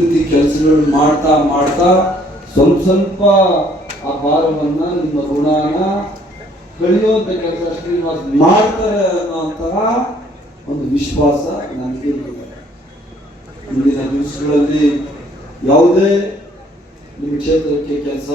ಅಭಿವೃದ್ಧಿ ಕೆಲಸಗಳು ಮಾಡ್ತಾ ಮಾಡ್ತಾ ಸ್ವಲ್ಪ ಸ್ವಲ್ಪ ಆ ಭಾರವನ್ನ, ನಿಮ್ಮ ಋಣನ ಕಳೆಯುವಂತ ಕೆಲಸ ಶ್ರೀನಿವಾಸ್ ಮಾಡ್ತಾರೆ ಅನ್ನುವಂತಹ ಒಂದು ವಿಶ್ವಾಸ ನನಗೆ ಮುಂದಿನ ದಿವಸಗಳಲ್ಲಿ ಯಾವುದೇ ನಿಮ್ಮ ಕ್ಷೇತ್ರಕ್ಕೆ ಕೆಲಸ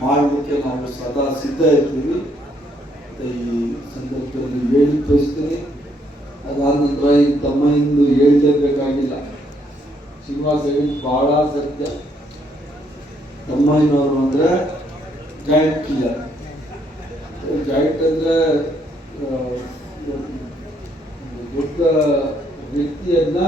ಮಾಡಲಿಕ್ಕೆ ನಾವು ಸದಾ ಸಿದ್ಧ ಇರ್ತೀವಿ ಅಂತ ಈ ಸಂದರ್ಭದಲ್ಲಿ ಹೇಳಿ ಬಯಸ್ತೀನಿ ಅದಾದ ನಂತರ ಈ ತಮ್ಮ ಇಂದು ಹೇಳ್ಲೇಬೇಕಾಗಿಲ್ಲ ಶ್ರೀನಿವಾಸ ಹೇಳಿ ಬಹಳ ಸತ್ಯ ತಮ್ಮಯ್ಯನವರು ಅಂದ್ರೆ ಜಾಯಿಂಟ್ ಕಿಲ್ಲರ್ ಜಾಯಿಂಟ್ ಅಂದ್ರೆ ದೊಡ್ಡ ವ್ಯಕ್ತಿಯನ್ನ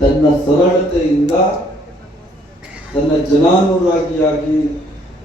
ತನ್ನ ಸರಳತೆಯಿಂದ ತನ್ನ ಜನಾನುರಾಗಿಯಾಗಿ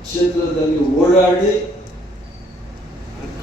ಕ್ಷೇತ್ರದಲ್ಲಿ ಓಡಾಡಿ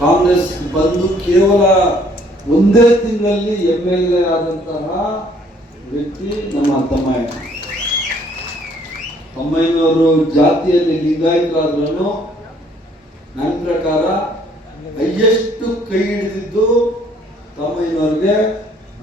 ಕಾಂಗ್ರೆಸ್ ಬಂದು ಕೇವಲ ಒಂದೇ ತಿಂಗಳಲ್ಲಿ ಎಂ ಎಲ್ ಎ ಆದಂತಹ ವ್ಯಕ್ತಿ ನಮ್ಮ ತಮ್ಮಯ್ಯ. ತಮ್ಮಯ್ಯನವರು ಜಾತಿಯಲ್ಲಿ ಲಿಂಗಾಯತರಾದ್ರೂ ನನ್ನ ಪ್ರಕಾರ ಹೈಯೆಸ್ಟ್ ಕೈ ಹಿಡಿದಿದ್ದು ತಮ್ಮಯ್ಯನವ್ರಿಗೆ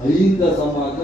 ಅಹಿಂದ ಸಮಾಜ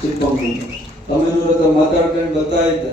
ಚಿಕ್ಕಮಗಳೂರು. ತಮ್ಮಯ್ಯನವ್ರ ಹತ್ರ ಮಾತಾಡ್ಕೊಂಡು ಇದ್ದೆ.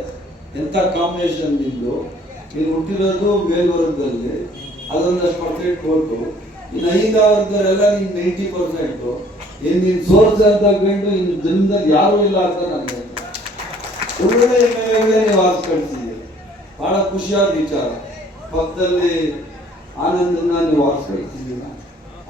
ಎಂಥ ಕಾಂಬಿನೇಷನ್ ನಿಂದು? ನೀನು ಹುಟ್ಟಿರೋದು ಮೇಲ್ವರ್ಗದಲ್ಲಿ, ಅದೊಂದಷ್ಟು ಪರ್ಸೆಂಟ್ ಕೊಟ್ಟು, ಇನ್ನು ಐದ ವರ್ಗದವರೆಲ್ಲ ನೀನು ನೈಂಟಿ ಪರ್ಸೆಂಟು ಇನ್ನು ನೀನು ಸೋರ್ಸ್ ಅಂತ ಗಂಡು ಇನ್ನು ಜನದಲ್ಲಿ ಯಾರೂ ಇಲ್ಲ ಅಂತ ನನಗೆ. ಒಳ್ಳೆ ಎಮ್ಮೆಗಳೇ ನೀವು ಬಹಳ ಖುಷಿಯಾದ ವಿಚಾರ. ಪಕ್ಕದಲ್ಲಿ ಆನಂದನ ನೀವು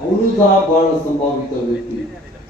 ಅವನು ಸಹ ಬಹಳ ಸಂಭಾವಿತ ವ್ಯಕ್ತಿ.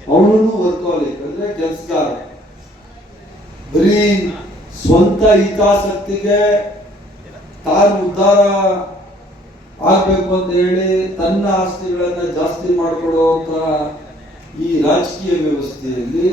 ಅವನನ್ನು ವರ್ಕೌಲಿಕ್ ಅಂದ್ರೆ ಕೆಲಸಗಾರ. ಬರೀ ಸ್ವಂತ ಹಿತಾಸಕ್ತಿಗೆ ತಾನು ಉದ್ಧಾರ ಆಗ್ಬೇಕು ಅಂತ ಹೇಳಿ ತನ್ನ ಆಸ್ತಿಗಳನ್ನ ಜಾಸ್ತಿ ಮಾಡಿಕೊಳ್ಳುವಂತ ಈ ರಾಜಕೀಯ ವ್ಯವಸ್ಥೆಯಲ್ಲಿ,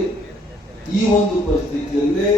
ಈ ಒಂದು ಪರಿಸ್ಥಿತಿಯಲ್ಲಿ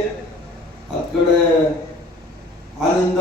ಆ ಕಡೆ ಆನಂದ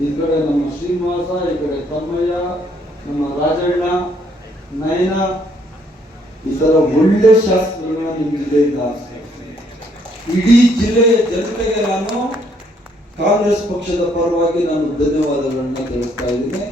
ಈ ಕಡೆ ನಮ್ಮ ಶ್ರೀನಿವಾಸ, ಈ ಕಡೆ ತಮ್ಮಯ್ಯ ನಮ್ಮ ರಾಜಣ್ಣ, ನಯನ, ಈ ತರ ಒಳ್ಳೆ ಶಾಸ್ತ್ರಗಳನ್ನ ಆರಿಸ್ಕೊಳ್ತೀನಿ. ಇಡೀ ಜಿಲ್ಲೆಯ ಜನತೆಗೆ ನಾನು ಕಾಂಗ್ರೆಸ್ ಪಕ್ಷದ ಪರವಾಗಿ ನಾನು ಧನ್ಯವಾದಗಳನ್ನ ತಿಳಿಸ್ತಾ ಇದ್ದೀನಿ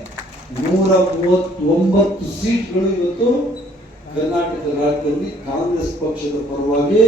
ನೂರ ಮೂವತ್ತೊಂಬತ್ತು ಸೀಟ್ಗಳು ಇವತ್ತು ಕರ್ನಾಟಕ ರಾಜ್ಯದಲ್ಲಿ ಕಾಂಗ್ರೆಸ್ ಪಕ್ಷದ ಪರವಾಗಿ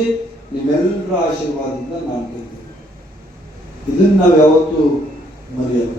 ನಿಮ್ಮೆಲ್ಲರ ಆಶೀರ್ವಾದದಿಂದ ನಾನು ಇದನ್ನ ನಾವು ಯಾವತ್ತು ಮರೆಯಲ್ಲ.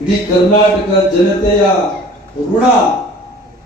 ಇಡೀ ಕರ್ನಾಟಕ ಜನತೆಯ ಋಣ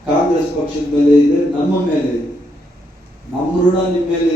ಕಾಂಗ್ರೆಸ್ ಪಕ್ಷದ ಮೇಲೆ ಇದೆ, ನಮ್ಮ ಮೇಲೆ ಇದೆ. ನಮ್ಮ ಋಣ ನಿಮ್ಮ ಮೇಲೆ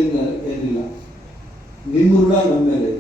ಏನಿಲ್ಲ. ನಿಮ್ಮ ಋಣ ನಮ್ಮ ಮೇಲೆ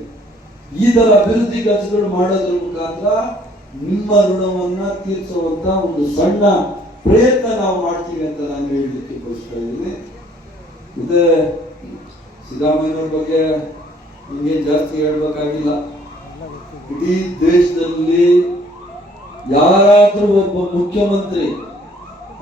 ಈ ತರ ಅಭಿವೃದ್ಧಿ ಕೆಲಸಗಳು ಮಾಡೋದ್ರ ಮುಖಾಂತರ ನಿಮ್ಮ ಋಣವನ್ನ ತೀರಿಸುವಂತ ಒಂದು ಸಣ್ಣ ಪ್ರಯತ್ನ ನಾವು ಮಾಡ್ತೀವಿ ಅಂತ ನಾನು ಹೇಳಲಿಕ್ಕೆ ಬಯಸ್ತಾ ಇದ್ದೀನಿ. ಮತ್ತೆ ಸಿದ್ದರಾಮಯ್ಯವ್ರ ಬಗ್ಗೆ ನಿಮಗೆ ಜಾಸ್ತಿ ಹೇಳ್ಬೇಕಾಗಿಲ್ಲ. ಇಡೀ ದೇಶದಲ್ಲಿ ಯಾರಾದ್ರೂ ಒಬ್ಬ ಮುಖ್ಯಮಂತ್ರಿ,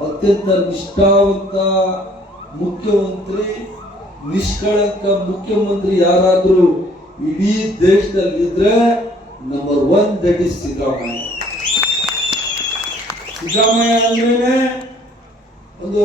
ಅತ್ಯಂತ ನಿಷ್ಠಾವಂತ ಮುಖ್ಯಮಂತ್ರಿ, ನಿಷ್ಕಳಂಕ ಮುಖ್ಯಮಂತ್ರಿ ಯಾರಾದ್ರೂ ಇಡೀ ದೇಶದಲ್ಲಿ ಇದ್ರೆ number one that is Siddaramaiah. Siddaramaiah ಅಂದ್ರೇನೆ ಒಂದು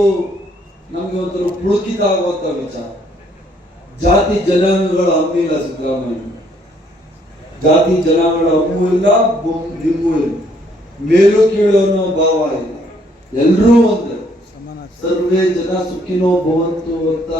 ನಮ್ಗೆ ಒಂಥರ ಪುಳುಕಿತ ಆಗುವಂತ ವಿಚಾರ. ಜಾತಿ ಜನಾಂಗಗಳ ಹಮ್ಮಿಲ್ಲ ಸಿದ್ದರಾಮಯ್ಯ. ಜಾತಿ ಜನಾಂಗಗಳ ಹಮ್ಮು ಇಲ್ಲ ನಿಮ್ಮೂ ಇಲ್ಲ. ಮೇಲು ಕೀಳು ಅನ್ನೋ ಭಾವ ಇಲ್ಲ. ಎಲ್ಲರೂ ಒಂದೇ. ಸರ್ವೇ ಜನ ಸುಖಿನೋ ಭವಂತು ಅಂತ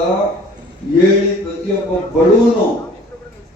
ಹೇಳಿ ಪ್ರತಿಯೊಬ್ಬ ಬಡವನು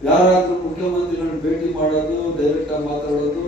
ಯಾರಾದ್ರೂ ಮುಖ್ಯಮಂತ್ರಿಗಳನ್ನ ಭೇಟಿ ಮಾಡೋದು ಡೈರೆಕ್ಟ್ ಆಗಿ ಮಾತಾಡೋದು,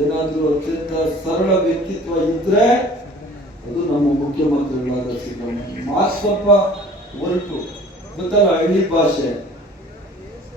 ಏನಾದ್ರೂ ಅತ್ಯಂತ ಸರಳ ವ್ಯಕ್ತಿತ್ವ ಇದ್ರೆ ಅದು ನಮ್ಮ ಮುಖ್ಯಮಂತ್ರಿಗಳಾದ ಸಿದ್ದರಾಮಯ್ಯ. ಮಾತು ಸ್ವಲ್ಪ ಹೊರಟು. ಗೊತ್ತಲ್ಲ, ಹಳ್ಳಿ ಭಾಷೆ.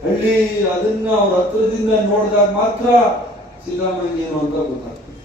ಹಳ್ಳಿ ಅದನ್ನ ಅವ್ರ ಹತ್ರದಿಂದ ನೋಡಿದಾಗ ಮಾತ್ರ ಸಿದ್ದರಾಮಯ್ಯ ಏನು ಅಂತ ಗೊತ್ತಾಗ್ತದೆ.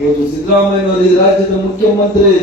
ಇವತ್ತು ಸಿದ್ದರಾಮಯ್ಯನವರು ಈ ರಾಜ್ಯದ ಮುಖ್ಯಮಂತ್ರಿ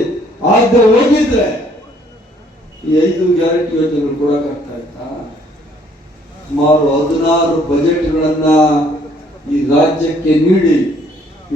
ಆಗದೆ ಹೋಗಿದ್ರೆ ಈ ಐದು ಗ್ಯಾರಂಟಿ ಯೋಜನೆಗಳು ಕೊಡಕ್ಕಾಗ್ತಾ ಇತ್ತಾ? ಸುಮಾರು ಹದಿನಾರು ಬಜೆಟ್ಗಳನ್ನ ಈ ರಾಜ್ಯಕ್ಕೆ ನೀಡಿ,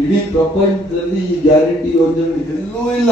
ಇಡೀ ಪ್ರಪಂಚದಲ್ಲಿ ಈ ಗ್ಯಾರಂಟಿ ಯೋಜನೆಗಳು ಎಲ್ಲೂ ಇಲ್ಲ.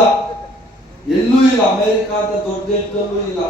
ಎಲ್ಲೂ ಇಲ್ಲ. ಅಮೆರಿಕಾದ ದೊಡ್ಡ ದೇಶದಲ್ಲೂ ಇಲ್ಲ.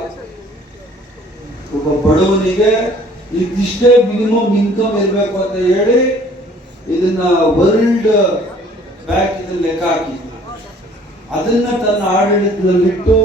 ಒಬ್ಬ ಬಡವನಿಗೆ ಇದಿಷ್ಟೇ ಮಿನಿಮಮ್ ಇನ್ಕಮ್ ಇರಬೇಕು ಅಂತ ಹೇಳಿ ಇದನ್ನ ವರ್ಲ್ಡ್ ಬ್ಯಾಂಕ್ ಲೆಕ್ಕ ಹಾಕಿ ಅದನ್ನ ತನ್ನ ಆಡಳಿತದಲ್ಲಿಟ್ಟು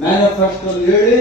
ಮ್ಯಾನುಫ್ಯಾಕ್ಚರ್ ಹೇಳಿ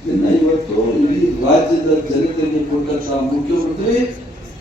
ಇದನ್ನ ಇವತ್ತು ಇಡೀ ರಾಜ್ಯದ ಜನತೆಗೆ ಕೊಟ್ಟಂತ ಮುಖ್ಯಮಂತ್ರಿ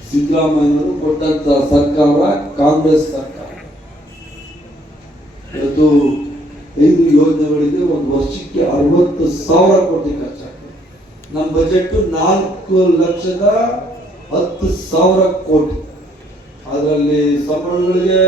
ಸಿದ್ದರಾಮಯ್ಯನವರು ಕೊಟ್ಟಂತ ಸರ್ಕಾರ, ಕಾಂಗ್ರೆಸ್ ಸರ್ಕಾರ. ಇವತ್ತು ಐದು ಯೋಜನೆಗಳಿಗೆ ಒಂದು ವರ್ಷಕ್ಕೆ ಅರವತ್ತು ಸಾವಿರ ಕೋಟಿ ಖರ್ಚಾಗ್ತದೆ ನಮ್ಮ ಬಜೆಟ್ ನಾಲ್ಕು ಲಕ್ಷದ ಹತ್ತು ಸಾವಿರ ಕೋಟಿ. ಅದರಲ್ಲಿ ಸಂಬಳಗಳಿಗೆ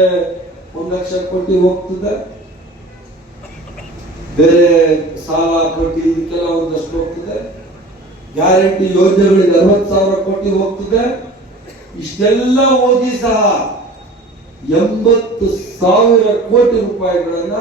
ಒಂದು ಲಕ್ಷ ಕೋಟಿ ಹೋಗ್ತದೆ. ಬೇರೆ ಸಾಲ ಕೋಟಿ ಇದಕ್ಕೆಲ್ಲ ಒಂದಷ್ಟು ಹೋಗ್ತದೆ. ಗ್ಯಾರಂಟಿ ಯೋಜನೆಗಳಿಗೆ ಅರವತ್ತು ಸಾವಿರ ಕೋಟಿ ಹೋಗ್ತದೆ. ಇಷ್ಟೆಲ್ಲ ಹೋಗಿ ಸಹ ಎಂಬತ್ತು ಸಾವಿರ ಕೋಟಿ ರೂಪಾಯಿಗಳನ್ನ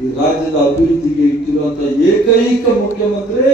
ಈ ರಾಜ್ಯದ ಅಭಿವೃದ್ಧಿಗೆ ಇಟ್ಟಿರುವಂತಹ ಏಕೈಕ ಮುಖ್ಯಮಂತ್ರಿ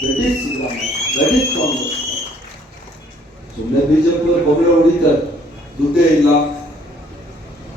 ದಟ್ ಈಸ್ ಕಾಂಗ್ರೆಸ್ ಸುಮ್ಮನೆ ಬಿಜೆಪಿ ಬೊಬ್ಬೆ ಹೊಡಿತಾರೆ ದುಡ್ಡೇ ಇಲ್ಲ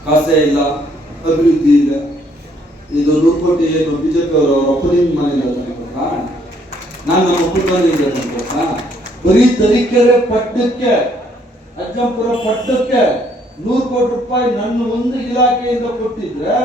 ಕಾಸೇ ಇಲ್ಲ ಅಭಿವೃದ್ಧಿ ಇಲ್ಲ ಇದು ನೂರು ಕೋಟಿ ಏನು ಬಿಜೆಪಿ ಅವರು ಅವ್ರ ಅಪ್ಪನಿಂದ ತಂದ್ಕೊಟ್ರಾ? ನಾನು ನಮ್ಮ ಅಪ್ಪನ ಮನೆಯಿಂದ ತಂದ್ಕೊಟ್ರಾ? ಬರೀ ತರೀಕೆರೆ ಪಟ್ಟಕ್ಕೆ ಅಜ್ಜಂಪುರ ಪಟ್ಟಕ್ಕೆ ನೂರು ಕೋಟಿ ರೂಪಾಯಿ ನನ್ನ ಒಂದು ಇಲಾಖೆಯಿಂದ ಕೊಟ್ಟಿದ್ರೆ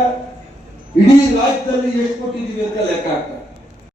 ಇಡೀ ರಾಜ್ಯದಲ್ಲಿ ಎಷ್ಟು ಕೊಟ್ಟಿದ್ದೀವಿ ಅಂತ ಲೆಕ್ಕ ಹಾಕ್ತಾರೆ